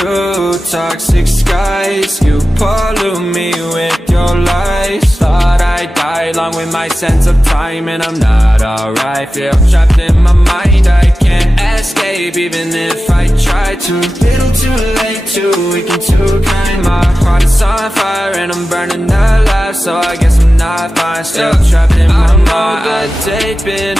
through toxic skies. You pollute me with your lies. Thought I'd die along with my sense of time And I'm not alright. Feel trapped in my mind. I can't escape even if I try to. Little too late, too weak and too kind. My heart is on fire and I'm burning alive. So I guess I'm not fine. Still trapped in my mind I know the date been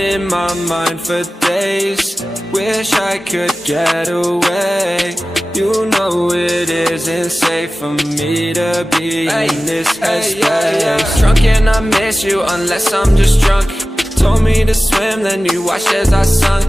in my mind for days. Wish I could get away. You know it isn't safe for me to be in this headspace Drunk and I miss you unless I'm just drunk. Told me to swim, then you watched as I sunk.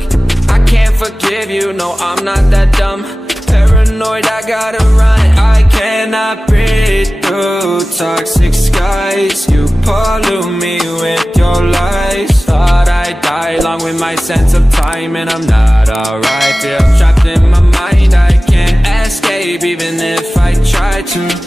I can't forgive you, no I'm not that dumb Paranoid, I gotta run. I cannot breathe through toxic skies. You pollute me with your lies. Thought I'd die along with my sense of time And I'm not alright. Feel trapped in my mind I can't escape even if I try to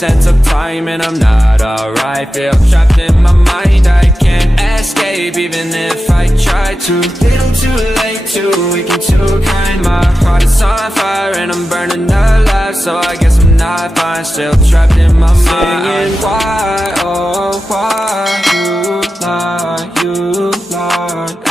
sense of time And I'm not alright. Feel trapped in my mind I can't escape even if I try to. Little too late, too weak and too kind. My heart is on fire and I'm burning alive. So I guess I'm not fine. Still trapped in my mind. Singing why, oh why You lie, you lie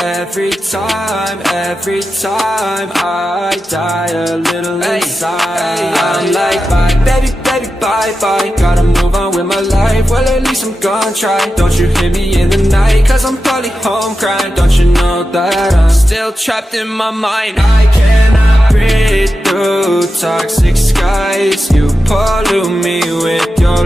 Every time, every time I die a little inside. I'm like bye, baby, baby, bye, bye. Gotta move on with my life, well at least I'm gonna try. Don't you hear me in the night, cause I'm probably home crying. Don't you know that I'm still trapped in my mind? I cannot breathe through toxic skies. You pollute me with your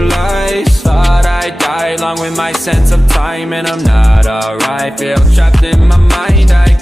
lies. Thought I'd die along with my sense of time And I'm not alright, feel trapped in my mind. I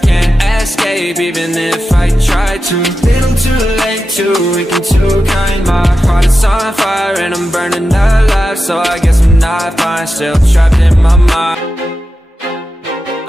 escape even if I try to. Little too late, too weak and too kind. My heart is on fire and I'm burning alive. So I guess I'm not fine, still trapped in my mind.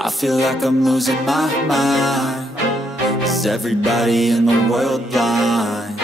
I feel like I'm losing my mind. Is everybody in the world blind?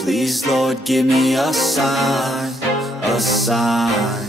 Please, Lord, give me a sign A sign.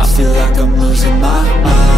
I feel like I'm losing my mind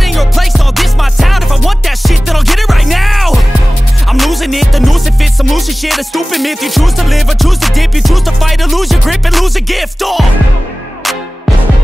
Some shit, a stupid myth. You choose to live or choose to dip. You choose to fight or lose your grip and lose a gift. Oh.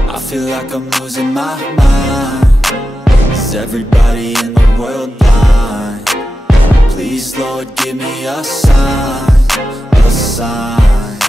I feel like I'm losing my mind. Is everybody in the world blind? Please, Lord, give me a sign A sign.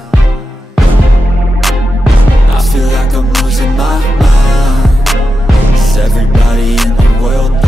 I feel like I'm losing my mind. Is everybody in the world blind?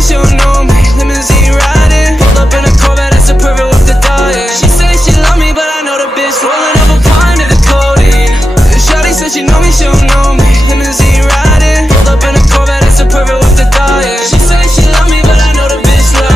said she know